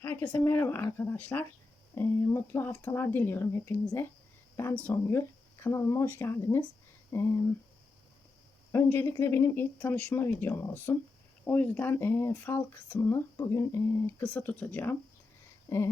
Herkese merhaba arkadaşlar. Ee, mutlu haftalar diliyorum hepinize. Ben Songül. Kanalıma hoş geldiniz. Ee, öncelikle benim ilk tanışma videom olsun. O yüzden e, fal kısmını bugün e, kısa tutacağım. E,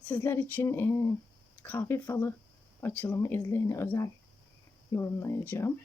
sizler için e, kahve falı açılımı izleyeni özel yorumlayacağım.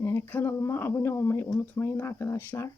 E, kanalıma abone olmayı unutmayın arkadaşlar.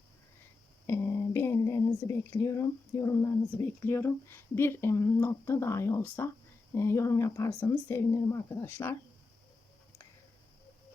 E, beğenilerinizi bekliyorum. Yorumlarınızı bekliyorum. Bir notta dahi olsa e, yorum yaparsanız sevinirim arkadaşlar.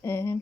E,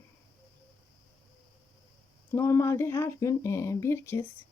normalde her gün e, bir kez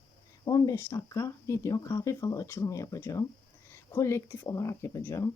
15 dakika video kahve falı açılımı yapacağım. Kolektif olarak yapacağım.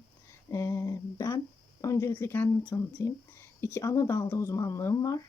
E, ben öncelikle kendimi tanıtayım. İki ana dalda uzmanlığım var.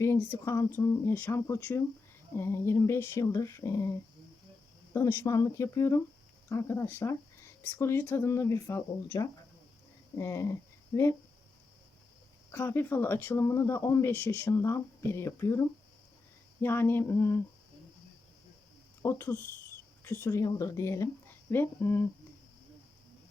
Birincisi kuantum yaşam koçuyum. 25 yıldır danışmanlık yapıyorum arkadaşlar. Psikoloji tadında bir fal olacak. Ve kahve falı açılımını da 15 yaşından beri yapıyorum. Yani 30 küsur yıldır diyelim. Ve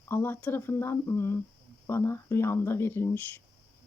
Allah tarafından bana rüyamda verilmiş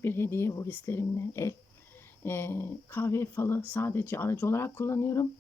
bir hediye bu hislerimle el e, kahve falı sadece aracı olarak kullanıyorum.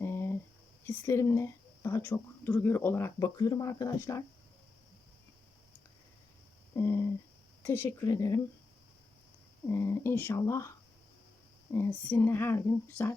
E, hislerimle daha çok duru gör olarak bakıyorum arkadaşlar. E, teşekkür ederim. E, inşallah e, sizinle her gün güzel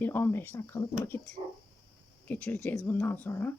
bir 15 dakikalık vakit geçireceğiz bundan sonra.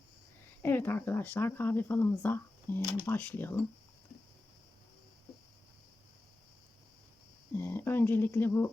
Evet arkadaşlar kahve falımıza başlayalım. Ee, öncelikle bu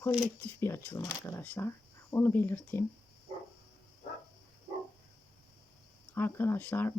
kolektif bir açılım arkadaşlar. Onu belirteyim. Arkadaşlar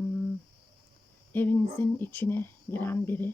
evinizin içine giren biri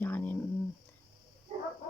yani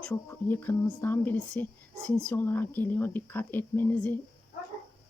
çok yakınınızdan birisi sinsi olarak geliyor. Dikkat etmenizi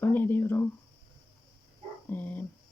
öneriyorum.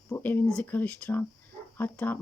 Bu evinizi karıştıran hatta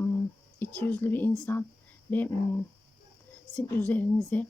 iki yüzlü bir insan ve sizin üzerinize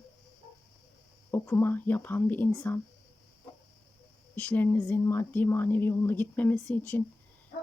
okuma yapan bir insan işlerinizin maddi manevi yolunda gitmemesi için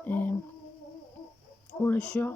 e, uğraşıyor.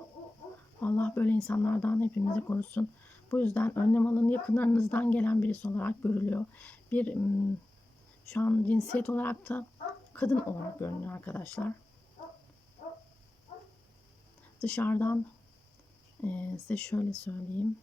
Allah böyle insanlardan hepimizi korusun. Bu yüzden önlem alın yakınlarınızdan gelen birisi olarak görülüyor. Bir şu an cinsiyet olarak da kadın olarak görünüyor arkadaşlar. Dışarıdan e, size şöyle söyleyeyim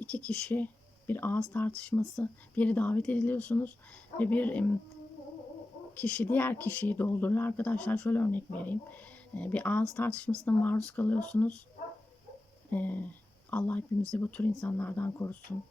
iki kişi bir ağız tartışması, biri davet ediliyorsunuz ve bir kişi diğer kişiyi dolduruyor. Arkadaşlar şöyle örnek vereyim. E, bir ağız tartışmasına maruz kalıyorsunuz. E, Allah hepimizi bu tür insanlardan korusun.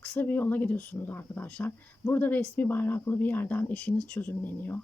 Kısa bir yola gidiyorsunuz arkadaşlar. Burada resmi bayraklı bir yerden işiniz çözümleniyor.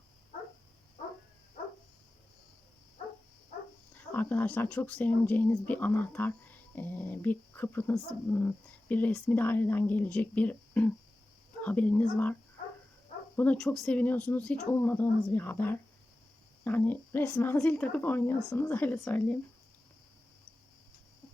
Arkadaşlar çok sevineceğiniz bir anahtar, bir kapınız, bir resmi daireden gelecek bir haberiniz var. Buna çok seviniyorsunuz. Hiç ummadığınız bir haber. Yani resmen zil takıp oynuyorsunuz öyle söyleyeyim.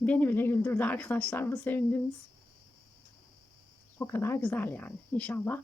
Beni bile güldürdü arkadaşlar bu sevindiğiniz. O kadar güzel yani. İnşallah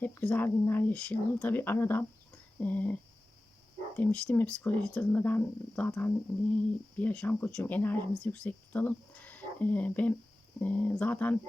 hep güzel günler yaşayalım. Tabi arada e, demiştim ya psikoloji tadında ben zaten bir yaşam koçuyum. Enerjimizi yüksek tutalım. E, ve e, zaten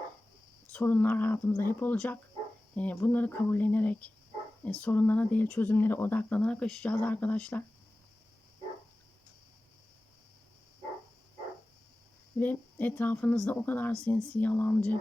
sorunlar hayatımızda hep olacak. E, bunları kabullenerek e, sorunlara değil çözümlere odaklanarak aşacağız arkadaşlar. Ve etrafınızda o kadar sinsi, yalancı,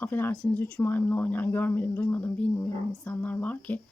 affedersiniz üç maymun oynayan, görmedim, duymadım, bilmiyorum insanlar var ki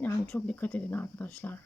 yani çok dikkat edin arkadaşlar.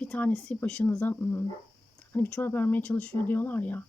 Bir tanesi başınıza hmm, hani bir çorap örmeye çalışıyor diyorlar ya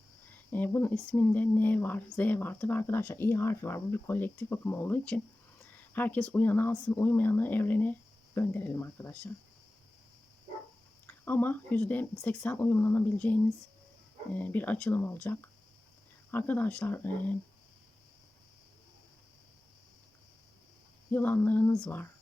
e, bunun isminde N var, Z var. Tabi arkadaşlar İ harfi var. Bu bir kolektif bakım olduğu için herkes uyanı alsın, uymayanı evrene gönderelim arkadaşlar. Ama %80 uyumlanabileceğiniz e, bir açılım olacak. Arkadaşlar e, yılanlarınız var.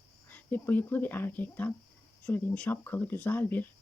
Ve bıyıklı bir erkekten şöyle diyeyim şapkalı güzel bir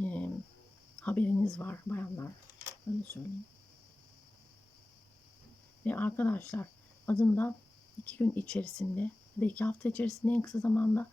e, haberiniz var bayanlar. Öyle söyleyeyim. Ve arkadaşlar adında iki gün içerisinde ya da iki hafta içerisinde en kısa zamanda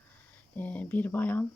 e, bir bayan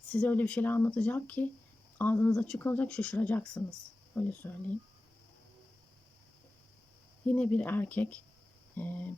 size öyle bir şeyler anlatacak ki ağzınız açık olacak şaşıracaksınız. Öyle söyleyeyim. Yine bir erkek e,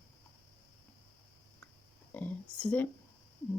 size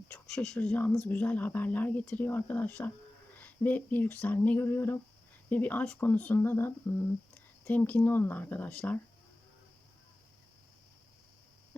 çok şaşıracağınız güzel haberler getiriyor arkadaşlar. Ve bir yükselme görüyorum. Ve bir aşk konusunda da hmm, temkinli olun arkadaşlar.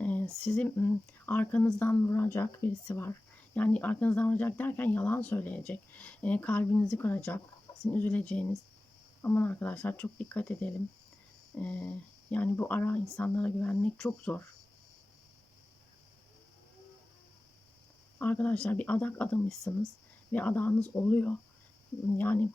Ee, sizi hmm, arkanızdan vuracak birisi var. Yani arkanızdan vuracak derken yalan söyleyecek. Ee, kalbinizi kıracak. Sizin üzüleceğiniz. Aman arkadaşlar çok dikkat edelim. Ee, yani bu ara insanlara güvenmek çok zor. Arkadaşlar bir adak adamışsınız ve adağınız oluyor. Yani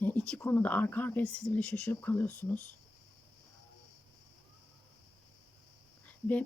e, iki konuda arka arkaya siz bile şaşırıp kalıyorsunuz. Ve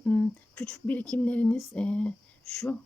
küçük birikimleriniz e, şu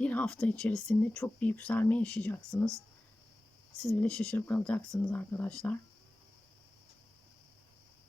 bir hafta içerisinde çok bir yükselme yaşayacaksınız. Siz bile şaşırıp kalacaksınız arkadaşlar.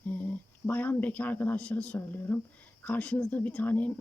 E, bayan bekar arkadaşlara söylüyorum. Karşınızda bir tane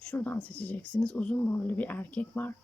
şuradan seçeceksiniz. Uzun boylu bir erkek var.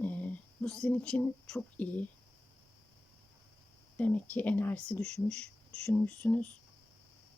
E, bu sizin için çok iyi. Demek ki enerjisi düşmüş. Düşünmüşsünüz.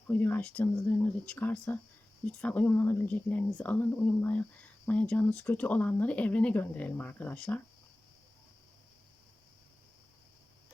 Bu videoyu açtığınızda önünüze çıkarsa lütfen uyumlanabileceklerinizi alın. Uyumlayamayacağınız kötü olanları evrene gönderelim arkadaşlar.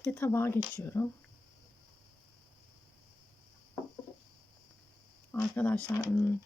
Ve tabağa geçiyorum. Arkadaşlar hmm,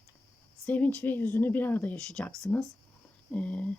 sevinç ve yüzünü bir arada yaşayacaksınız. Ee,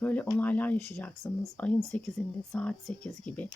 böyle olaylar yaşayacaksınız. Ayın 8'inde saat 8 gibi.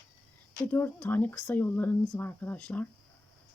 Ve 4 tane kısa yollarınız var arkadaşlar.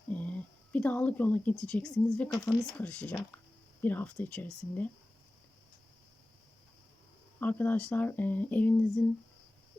Ee, bir dağlık yola gideceksiniz ve kafanız karışacak bir hafta içerisinde. Arkadaşlar e, evinizin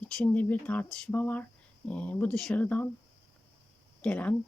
içinde bir tartışma var. E, bu dışarıdan gelen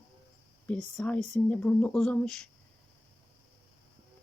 birisi sayesinde burnu uzamış.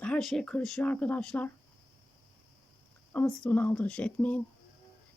Her şeye karışıyor arkadaşlar. Ama siz buna aldırış etmeyin.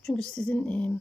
Çünkü sizin e,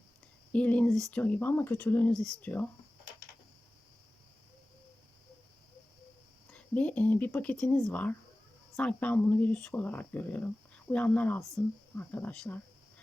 iyiliğinizi istiyor gibi ama kötülüğünüzü istiyor. Ve e, bir paketiniz var. Sanki ben bunu bir risk olarak görüyorum. Uyanlar alsın arkadaşlar.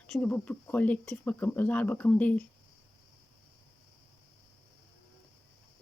Çünkü bu, bu kolektif bakım, özel bakım değil.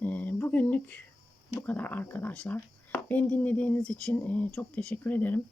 E, bugünlük bu kadar arkadaşlar. Beni dinlediğiniz için e, çok teşekkür ederim.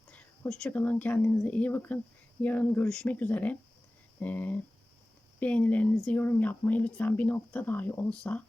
Hoşçakalın, kendinize iyi bakın. Yarın görüşmek üzere. Ee, beğenilerinizi yorum yapmayı lütfen bir nokta dahi olsa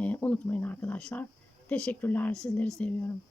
e, unutmayın arkadaşlar. Teşekkürler. Sizleri seviyorum.